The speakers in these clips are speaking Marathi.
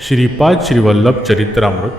श्रीपाद श्रीवल्लभ चरित्रामृत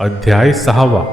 अध्याय सहावा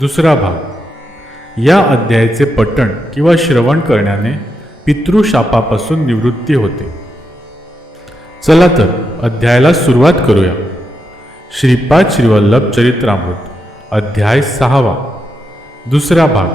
दुसरा भाग. या अध्यायाचे पठण किंवा श्रवण करण्याने पितृशापापासून निवृत्ती होते. चला तर अध्यायाला सुरुवात करूया. श्रीपाद श्रीवल्लभ चरित्रामृत अध्याय सहावा दुसरा भाग.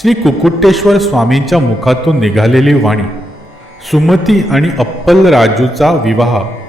श्री कुकुटेश्वर स्वामींच्या मुखातून निघालेली वाणी सुमती आणि अप्पल राजूचा विवाह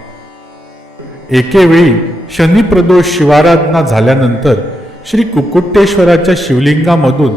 एकेवेळी शनिप्रदोष शिवाराधना झाल्यानंतर श्री कुकुटेश्वराच्या शिवलिंगामधून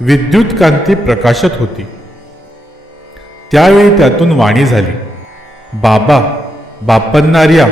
विद्युत कांती प्रकाशत होती. त्यावेळी त्यातून वाणी झाली बाबा बापन्नार्या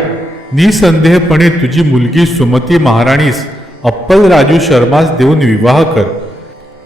निसंदेहपणे तुझी मुलगी सुमती महाराणीस अप्पल राजू शर्मास देऊन विवाह कर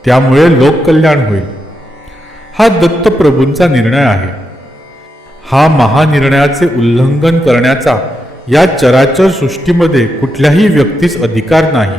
त्यामुळे लोककल्याण होईल. हा दत्तप्रभूंचा निर्णय आहे. हा महानिर्णयाचे उल्लंघन करण्याचा या चराचर सृष्टीमध्ये कुठल्याही व्यक्तीस अधिकार नाही.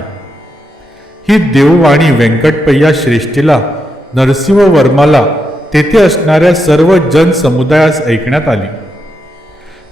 ही देववाणी व्यंकटपय्या श्रेष्ठीला नरसिंह वर्माला तेथे असणाऱ्या सर्व जनसमुदायास ऐकण्यात आली.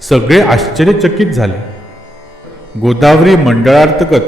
सगळे आश्चर्यचकित झाले. गोदावरी मंडळार्थकत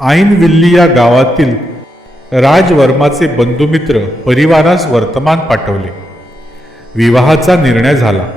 आईनविल्ली या गावातील राजवर्माचे बंधुमित्र परिवारास वर्तमान पाठवले. विवाहाचा निर्णय झाला.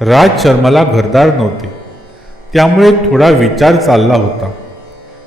राज शर्माला घरदार नव्हते. त्यामुळे थोडा विचार चालला होता.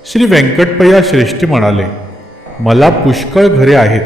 श्री व्यंकटपय्या श्रेष्ठी म्हणाले मला पुष्कळ घरे आहेत.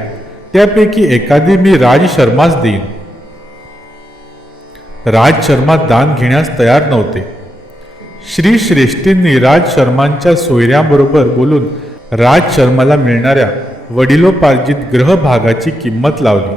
त्यापैकी एखादी मी राज शर्मास देईन. राज शर्मा दान घेण्यास तयार नव्हते. श्री श्रेष्ठींनी राज शर्मांच्या सोयऱ्याबरोबर बोलून राज शर्माला मिळणाऱ्या वडिलोपार्जित ग्रहभागाची किंमत लावली.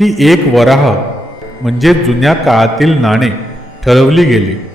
ती एक वराह म्हणजे जुन्या काळातील नाणे ठरवली गेली.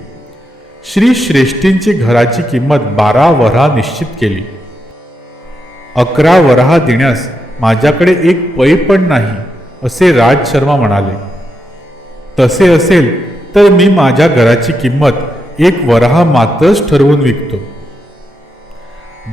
श्री श्रेष्ठींची घराची किंमत बारा वरा निश्चित केली. अकरा वरहा देण्यास माझ्याकडे एक पै पण नाही असे राज शर्मा म्हणाले. तसे असेल तर मी माझ्या घराची किंमत एक वराह मात्रच ठरवून विकतो.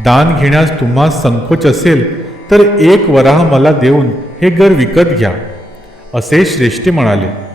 दान घेण्यास तुम्हा संकोच असेल तर एक वराह मला देऊन हे घर विकत घ्या असे श्रेष्ठी म्हणाले.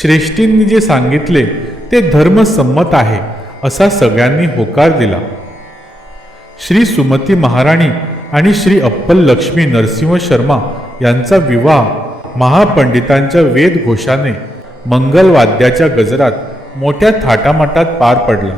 श्रेष्ठींनी जे सांगितले ते धर्मसंमत आहे असा सगळ्यांनी होकार दिला. श्री सुमती महाराणी आणि श्री अप्पल लक्ष्मी नरसिंह शर्मा यांचा विवाह महापंडितांच्या वेद घोषाने मंगलवाद्याच्या गजरात मोठ्या थाटामाटात पार पडला.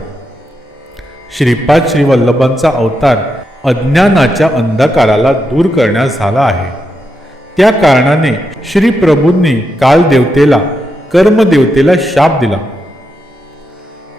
श्रीपाद श्रीवल्लभांचा अवतार अज्ञानाच्या अंधकाराला दूर करण्यास झाला आहे. त्या कारणाने श्री प्रभूंनी कालदेवतेला कर्मदेवतेला शाप दिला.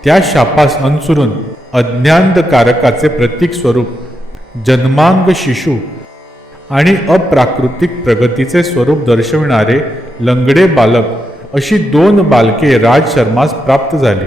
त्या शापास अनुसरून अज्ञानकारकाचे प्रतीक स्वरूप जन्मांग शिशु आणि अप्राकृतिक प्रगतीचे स्वरूप दर्शविणारे लंगडे बालक अशी दोन बालके राज शर्मास प्राप्त झाली.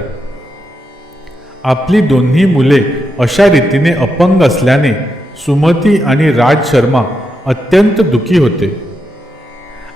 आपली दोन्ही मुले अशा रीतीने अपंग असल्याने सुमती आणि राज शर्मा अत्यंत दुखी होते.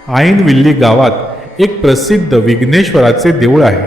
आईनविल्ली गावात एक प्रसिद्ध विघ्नेश्वराचे देऊळ आहे.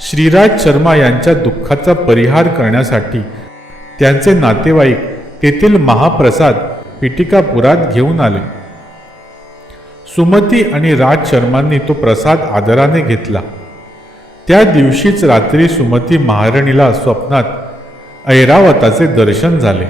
श्रीराज शर्मा यांच्या दुःखाचा परिहार करण्यासाठी त्यांचे नातेवाईक तेथील महाप्रसाद पिटिकापुरात घेऊन आले. सुमती आणि राज शर्मांनी तो प्रसाद आदराने घेतला. त्या दिवशीच रात्री सुमती महाराणीला स्वप्नात ऐरावताचे दर्शन झाले.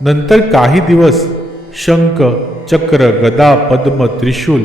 नंतर काही दिवस शंख चक्र गदा पद्म त्रिशूल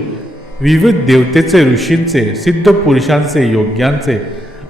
विविध देवतेचे ऋषींचे सिद्ध पुरुषांचे योग्यांचे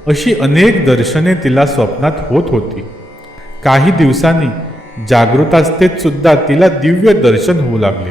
अशी अनेक दर्शने तिला स्वप्नात होत होती. काही दिवसांनी जागृतावस्थेत सुद्धा तिला दिव्य दर्शन होऊ लागले.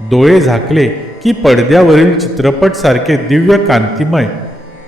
डोळे झाकले की पडद्यावरील चित्रपट सारखे दिव्य कांतिमय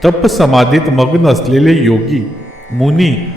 तप समाधीत मग्न असलेले योगी मुनी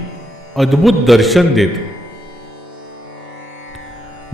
अद्भुत दर्शन देत.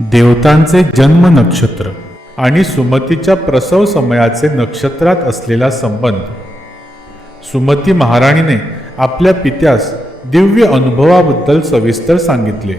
देवतांचे जन्म नक्षत्र आणि सुमतीच्या प्रसव समयाचे नक्षत्रात असलेला संबंध. सुमती महाराणीने आपल्या पित्यास दिव्य अनुभवाबद्दल सविस्तर सांगितले.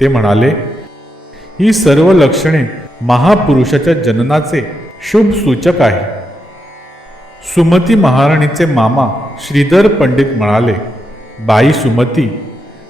ते म्हणाले ही सर्व लक्षणे महापुरुषाच्या जननाचे शुभ सूचक आहे. सुमती महाराणीचे मामा श्रीधर पंडित म्हणाले बाई सुमती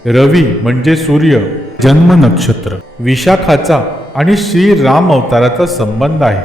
रवी म्हणजे सूर्य जन्म नक्षत्र विशाखाचा आणि श्री राम अवताराचा संबंध आहे.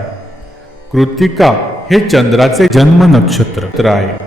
कृतिका हे चंद्राचे जन्म नक्षत्र आहे.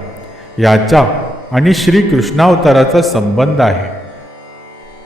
याचा आणि श्रीकृष्णावताराचा संबंध आहे.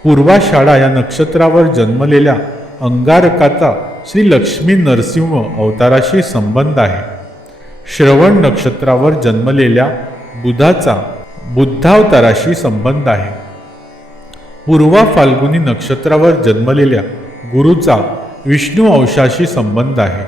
पूर्वाषाढा या नक्षत्रावर जन्मलेल्या अंगारकाचा श्री लक्ष्मी नरसिंह अवताराशी संबंध आहे. श्रवण नक्षत्रावर जन्मलेल्या बुधाचा बुद्धावताराशी संबंध आहे. पूर्वा फाल्गुनी नक्षत्रावर जन्मलेल्या गुरुचा विष्णू अंशाशी संबंध आहे.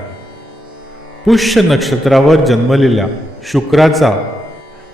पुष्य नक्षत्रावर जन्मलेल्या शुक्राचा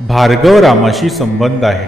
भार्गव रामाशी संबंध आहे.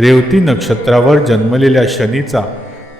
रेवती नक्षत्रावर जन्मलेल्या शनीचा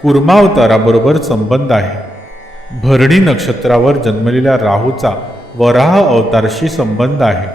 कुर्मावताराबरोबर संबंध आहे. भरणी नक्षत्रावर जन्मलेल्या राहूचा वराह अवतारशी संबंध आहे.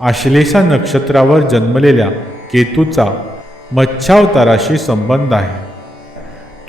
आश्लेषा नक्षत्रावर जन्मलेल्या केतूचा मच्छावताराशी संबंध आहे.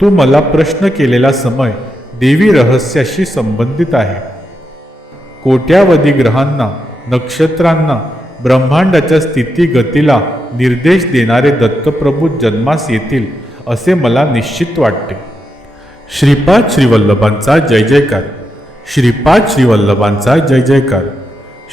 तू मला प्रश्न केलेला समय देवी रहस्याशी संबंधित आहे. कोट्यावधी ग्रहांना नक्षत्रांना ब्रह्मांडाच्या स्थिती गतीला निर्देश देणारे दत्तप्रभू जन्मास येतील असे मला निश्चित वाटते. श्रीपाद श्रीवल्लभांचा जय जयकार. श्रीपाद श्रीवल्लभांचा जय जयकार.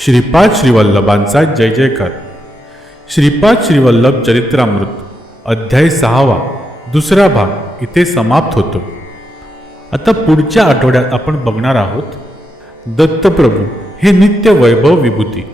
श्रीपाद श्रीवल्लभांचा जय जयकार. श्रीपाद श्रीवल्लभ चरित्रामृत अध्याय सहावा दुसरा भाग. इथे समाप्त होतो. आता पुढच्या आठवड्यात आपण बघणार आहोत दत्तप्रभू हे नित्य वैभव विभूती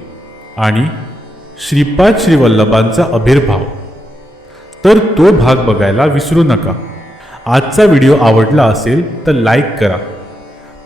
आणि श्रीपाद श्रीवल्लभांचा आविर्भाव तर तो भाग बघायला विसरू नका. आजचा व्हिडिओ आवडला असेल तर लाईक करा.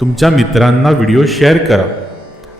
तुमच्या मित्रांना व्हिडिओ शेअर करा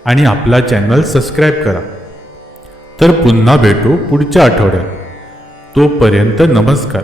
आणि आपला चॅनल सबस्क्राईब करा. तर पुन्हा भेटू पुढच्या आठवड्यात. तोपर्यंत नमस्कार.